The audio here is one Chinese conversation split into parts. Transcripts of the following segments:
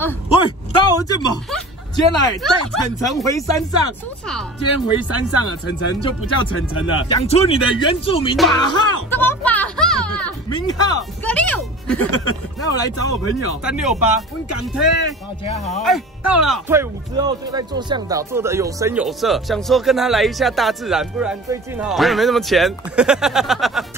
嗯，喂，大家好，我是健宝。今天来带晨晨回山上 除草。今天回山上了，晨晨就不叫晨晨了，讲出你的原住民法号。怎么法号啊？名号。格六。那我来找我朋友三六八温港贴，大家好。哎，到了。退伍之后就在做向导，做的有声有色，想说跟他来一下大自然，不然最近哈我也没什么钱。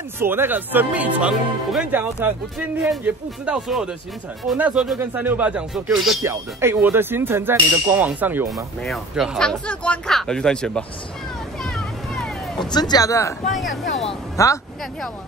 探索那个神秘船屋，我跟你讲哦，陈，我今天也不知道所有的行程。我那时候就跟三六八讲说，给我一个屌的。哎，我的行程在你的官网上有吗？没有，就好。尝试关卡，那去探险吧。哦，真假的？不然你敢跳吗？啊？你敢跳吗？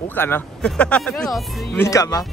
我敢啊！你敢吗？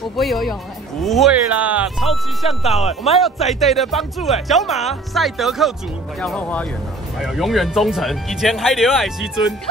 我不会游泳哎。不会啦，超级向导哎，我们还有仔仔的帮助哎，小马赛德克族要后花园啊！哎呦，永远忠诚，以前还留海西尊。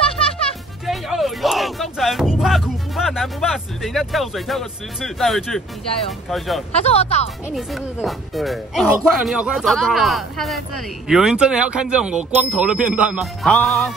今天要有永远忠诚，不怕苦，不怕难，不怕死。等一下跳水跳个十次再回去。你加油！开玩笑。还是我找？哎，你是不是这个？对。哎，好快啊！你好快找到他了。他在这里。有人真的要看这种我光头的片段吗？好，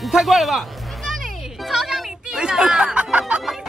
你太快了吧！超像你弟的啦！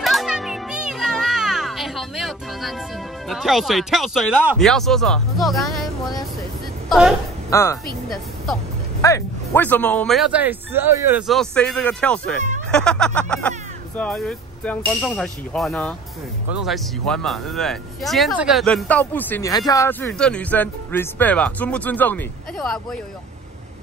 超像你弟的啦！哎，好没有挑战性哦。那跳水跳水啦！你要说什么？我说我刚才摸那个水是冻，嗯，冰的是冻的。哎，为什么我们要在十二月的时候塞这个跳水？不是啊，因为这样观众才喜欢啊。对，观众才喜欢嘛，对不对？今天这个冷到不行，你还跳下去，这女生 respect 吧？尊不尊重你？而且我还不会游泳。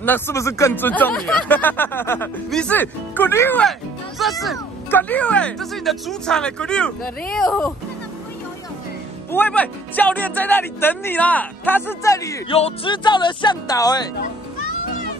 那是不是更尊重你了？你是 Good New 哎，这是 Good New 哎，这是你的主场哎，Good New。Good New，真的不会游泳哎。不会不会，教练在那里等你啦，他是这里有执照的向导哎。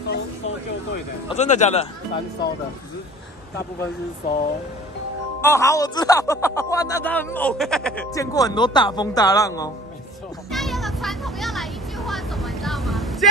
收收救队的。哦，真的假的？单收的，大部分是收。哦，好，我知道。哇，那他很猛哎，见过很多大风大浪哦。没错。加油的传统要来一句话什么，你知道吗？加！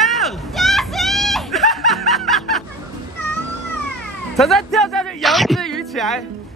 晨晨跳下去，摇一只鱼起来。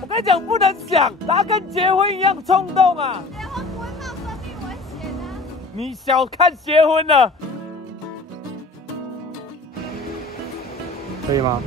我跟你讲，不能想，他跟结婚一样冲动啊！结婚不会冒生命危险啊！你小看结婚了。可以吗？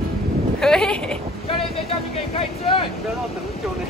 可以。教练先下去给你开车，你不要让我等很久呢。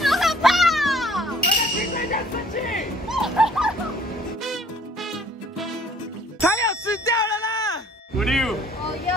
好可怕哦！我的心在在生气。五六，哦哟，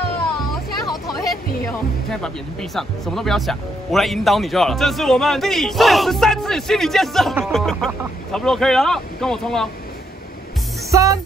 我现在好讨厌你哦！现在把眼睛闭上，什么都不要想，我来引导你就好了。这是我们第四十三次心理建设，差不多可以了，你跟我冲啊！三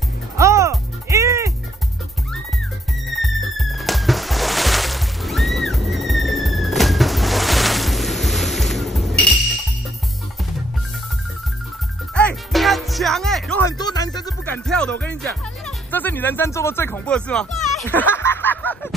敢跳的，我跟你讲。这是你人生做过最恐怖的事吗？对。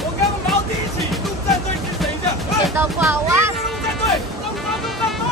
我跟毛弟一起，陆战队去等一下。剪刀布娃娃。陆战队，中国陆战队。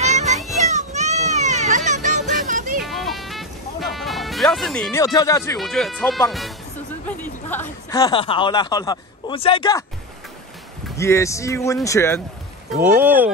哎，很勇哎！主要是你，你有跳下去，我觉得超棒。是不是被你拉下？好了好了，我们下一个。野溪温泉。哦。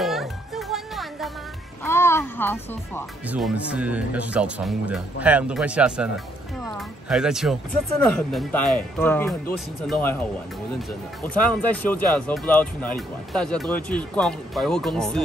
哦，好舒服啊！其实我们是要去找船屋的，太阳都快下山了，对啊，还在秋，这真的很能待，这比很多行程都还好玩。我认真的，我常常在休假的时候不知道要去哪里玩，大家都会去逛百货公司，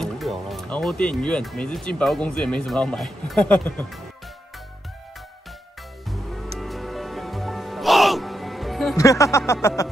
然后电影院，每次进百货公司也没什么要买。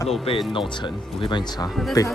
露背弄沉，我可以帮你擦背。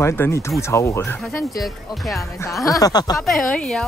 我还等你吐槽我的，好像觉得 OK 啊，没啥，八倍而已啊。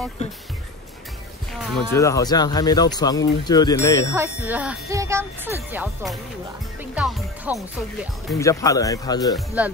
我们觉得好像还没到船屋就有点累了，快死了。今天刚赤脚走路了，冰到很痛，受不了。你比较怕冷还是怕热？冷。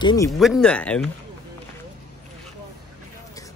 给你温暖。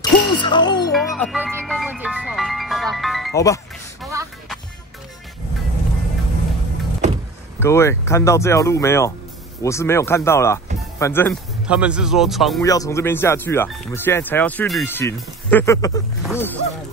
吐槽我。我已经默默接受了，好吧？好吧。好吧。各位看到这条路没有？我是没有看到啦，反正。他们是说船屋要从这边下去啊，我们现在才要去旅行。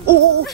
哦哦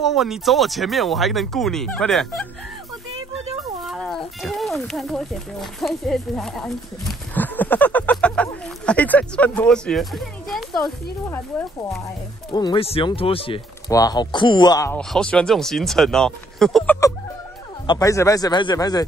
哦！哇你走我前面，我还能顾你，快点。我第一步就滑了。为什么你穿拖鞋比我穿鞋子还安全？还在穿拖鞋。而且你今天走西路还不会滑哎。我很会使用拖鞋。哇，好酷啊！我好喜欢这种行程哦。啊，拍水拍水拍水拍水，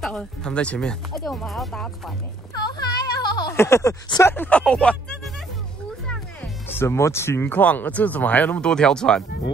倒了，他们在前面，而且我们还要搭船呢，好嗨哦！真好玩。真的在湖上哎，什么情况？这怎么还有那么多条船？哦，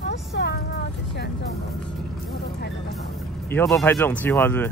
好爽哦！就喜欢这种东西，以后都拍得好。以后都拍这种计划是不是？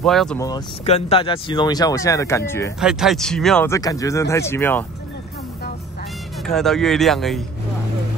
不知道要怎么跟大家形容一下我现在的感觉，太太奇妙了，这感觉真的太奇妙了，真的看不到山，看得到月亮而已，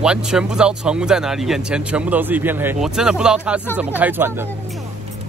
完全不知道船坞在哪里，眼前全部都是一片黑，我真的不知道他是怎么开船的。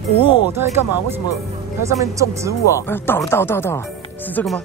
哦，他在干嘛？为什么他上面种植物啊？哎，到了，到了，到了，到了，是这个吗？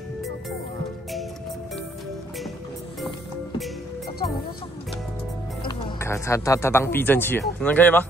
要撞了要撞了，看他他他当避震器，真的可以吗？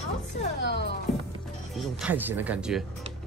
好扯哦！有种探险的感觉，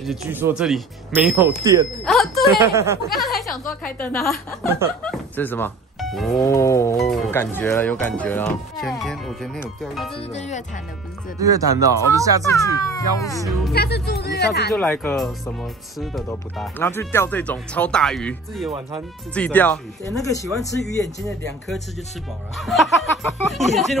而且据说这里没有电。啊，对，我刚刚还想说开灯啊。这是什么？哦，有感觉了，有感觉了。前天我前天有钓一哦，这是日月潭的，不是这里。日月潭的哦，我们下次去邀修，下次住日月潭下次就。来个什么吃的都不带，然后去钓这种超大鱼。自己的晚餐自己钓争取欸那个喜欢吃鱼眼睛的，两颗吃就吃饱了。眼睛那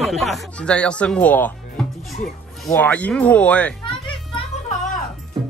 么大，现在要生火，的确，哇，引火哎！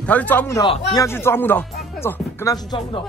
他去抓木头，你要去抓木头，走，跟他去抓木头。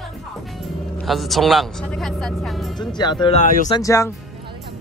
他是冲浪，他在看三枪，真假的啦？有三枪。他在看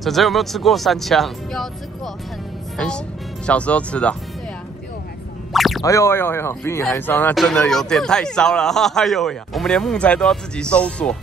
晨晨有没有吃过三枪？有吃过，很很。小时候吃的。对啊，比我还骚。哎呦哎呦哎呦，比你还烧，那真的有点太烧了。哎呦呀，我们连木材都要自己搜索。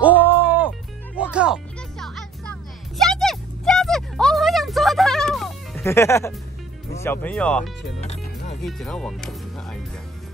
哦，我靠！一个小岸上哎，虾子，虾子，哦，好想抓它哦。你小朋友啊？那还可以捡到网子，你看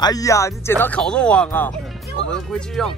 哎呀，哎呀，你捡到烤肉网啊？我们回去用。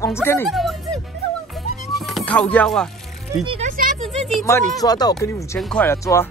网子给你，靠腰啊！自己的虾子自己妈，你抓到，我给你五千块啊！抓。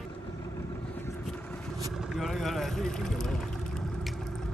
有了有了，这已经有了。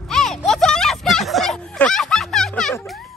哎，我抓到虾子，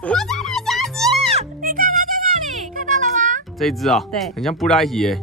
我抓到虾子了！你看它在那里，看到了吗？这一只啊，对很像布拉鱼耶。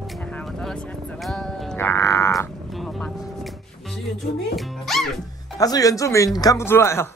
他是原住民，你看不出来啊？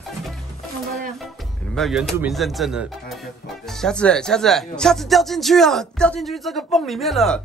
好漂亮。你们要原住民认证的他下次跑掉。虾子哎，虾子哎，虾子掉进去了，掉进去这个缝里面了。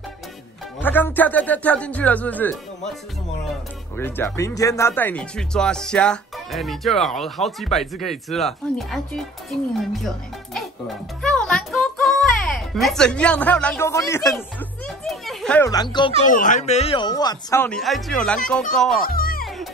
他刚跳跳跳跳进去了，是不是？那我们要吃什么了？我跟你讲，明天他带你去抓虾，哎，你就有好好几百只可以吃了。哇，你 IG 经营很久呢。哎，对啊，它有蓝勾勾哎，你怎样？他有蓝勾勾，你很失敬哎。他有蓝勾勾，我还没有。我操，你 IG 有蓝勾勾哦。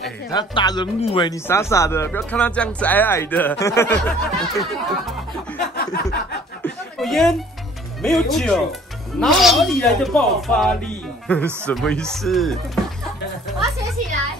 哎，他大人物哎，你傻傻的，不要看他这样子矮矮的。我烟，没有酒，哪里来的爆发力？什么意思？我要学起来，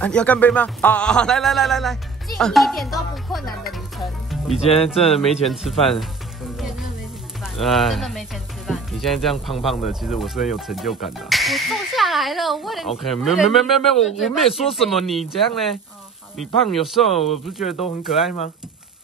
啊，你要干杯吗？啊啊，来来来来来。进一点都不困难的旅程。你今天真的没钱吃饭，今天真的没钱吃饭，哎真的没钱吃饭。你现在这样胖胖的，其实我是很有成就感的啊、我瘦下来了，我为了 OK，没有没有没有没有没有，我我没有说什么，你这样呢？哦，好了，你胖有瘦，我不是觉得都很可爱吗？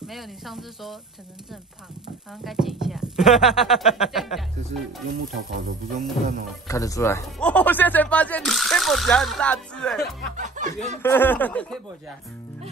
没有，你上次说晨晨真的很胖，好像该减一下。这样讲，这是用木头烤的，不是用木炭哦。看得出来。哦，我现在才发现你 K 夹很大只哎！原住民的 K 波家，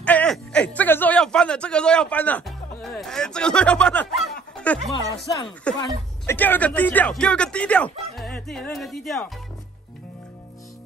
哎哎哎，这个肉要翻了，这个肉要翻了，哎哎，这个肉要翻了！马上翻！哎，给我一个低调，给我一个低调。哎哎，对，那个低调。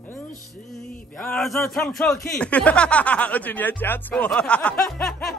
真是一不要再唱错 key，而且你还夹错，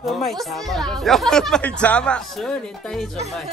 喝麦茶吗？啦，要喝麦茶吗？十二年单一转卖，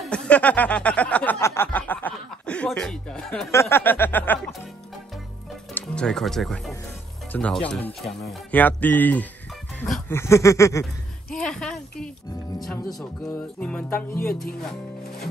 我记得。这一块这一块真的好吃酱，很强哎。兄弟。你唱这首歌，你们当音乐听啊，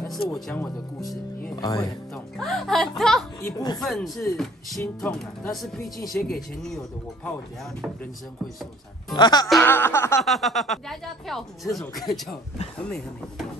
但是我讲我的故事，因为会很痛，很痛。一部分是心痛啊，但是毕竟写给前女友的，我怕我等下人生会受伤。人家叫跳舞，这首歌叫《很美很美的梦》，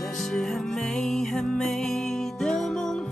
那是很美很美的梦，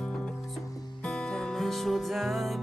他们说在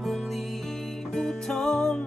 梦里不同，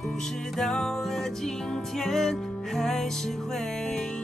故事到了今天还是会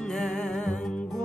难过，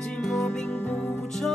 寂寞并不重。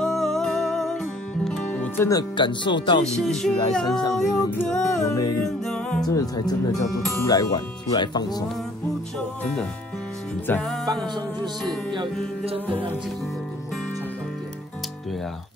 我真的感受到你一直来身上的那个有魅力，这个才真的叫做出来玩，出来放松，真的。很赞。放松就是要真的让自己的灵魂创造电。对啊。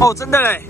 哦，真的嘞，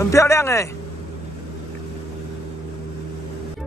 很漂亮哎。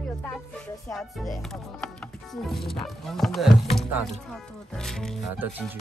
有大只的虾子哎，好多只，四只吧，哦，真的大只，超多的。啊，带进去。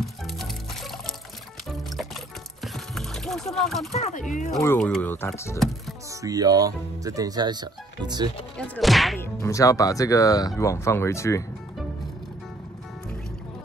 哇，什么好大的鱼哦呦呦呦，大只的，水哦。这等一下小，你吃。用这个打脸。我们先要把这个渔网放回去。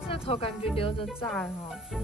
这头感觉留着炸很好吃。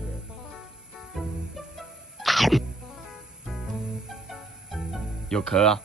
有壳啊？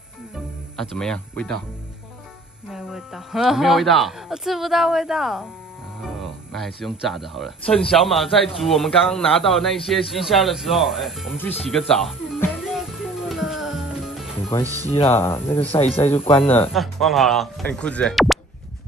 啊，怎么样？味道？没味道，没有味道。我吃不到味道。哦，那还是用炸的好了。趁小马在煮我们刚刚拿到的那些西虾的时候，哎，我们去洗个澡。没内裤了。没关系啦，那个晒一晒就关了。啊，换好了，看你裤子。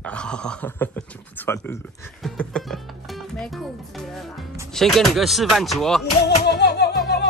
啊，就不穿了是不是？没裤子了啦。先给你个示范组哦。哇哇哇哇哇哇哇！哇，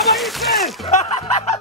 什么意思？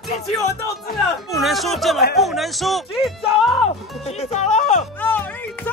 激起我斗志了！不能输，这把不能输。洗澡，洗澡了，二一冲！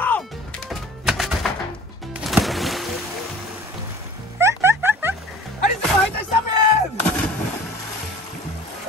啊，你怎么还在下面？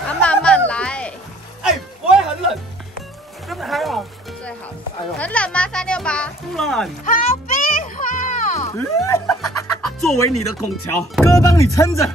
啊，慢慢来，哎，不会很冷，真的还好。最好是。很冷吗？三六八。不冷，好冰哦。作为你的拱桥，哥帮你撑着。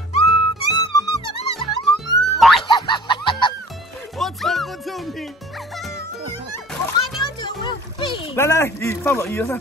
一放手，一二三，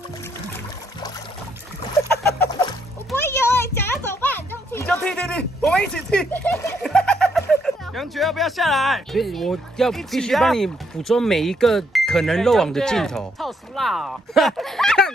我不会游哎，脚要怎么办？这样踢你就踢踢踢，我们一起踢。杨爵要不要下来？所以我要必须帮你捕捉每一个可能漏网的镜头。套死辣哦！看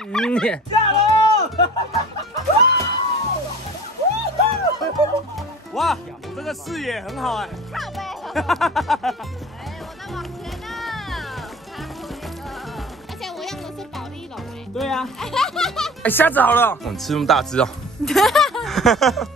你，下喽！哇，我这个视野很好哎。靠背。对呀。哎，虾子好了，哇，你吃那么大只哦。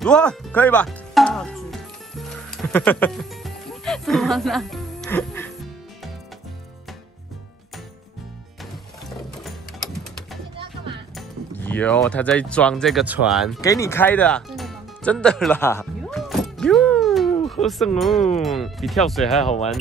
如何？可以吧？好好吃。怎么了？现在要干嘛？有，他在装这个船，给你开的、啊，真的吗？真的啦。哟，好省哦，比跳水还好玩。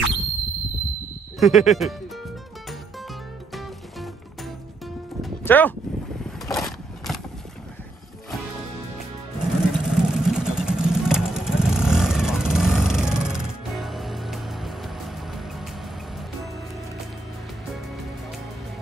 加油！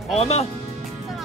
好玩吗？上来。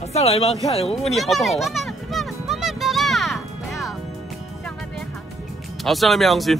啊，上来吗？看我问你好不好玩慢？慢慢慢慢慢的啦，不要向那边航行。好，向那边航行。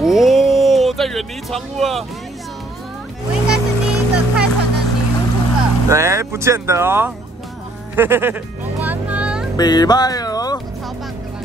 哦，在远离船坞啊。哎，不见得哦。好玩吗？美拜哦。超棒的吧？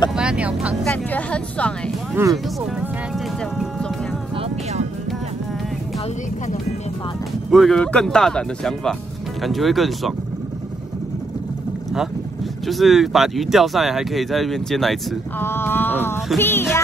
我们要鸟旁，感觉很爽哎。嗯如果我们现在在这湖中央，好鸟，然后就看着湖面发展。我有一个更大胆的想法，感觉会更爽。啊，就是把鱼钓上来，还可以在那边煎来吃。哦，屁呀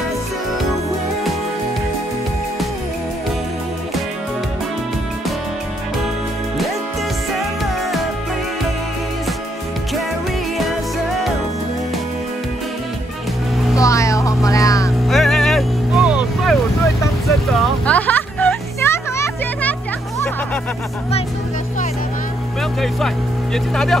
帅，眼睛拿掉。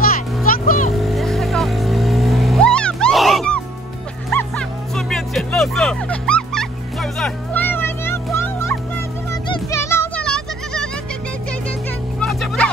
帅，装酷。哇！哦，顺便捡垃圾，帅不帅？我以为你要泼我水，怎么就捡漏水了？这个这个捡捡捡捡捡。啊，捡不到。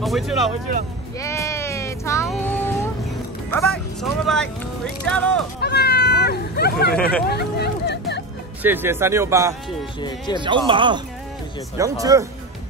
好，回去了，回去了，耶，船屋，拜拜，说拜拜，回家喽。拜拜。谢谢三六八，谢谢健小马，谢谢杨杰，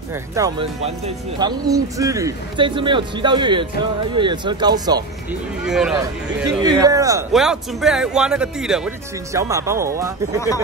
对，带我们玩这次房屋之旅。这次没有骑到越野车，越野车高手已经预约了，已经预约了，我要准备来挖那个地了，我就请小马帮我挖。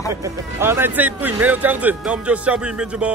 好，那这一部影片就这样子，那我们就下部影片见吧。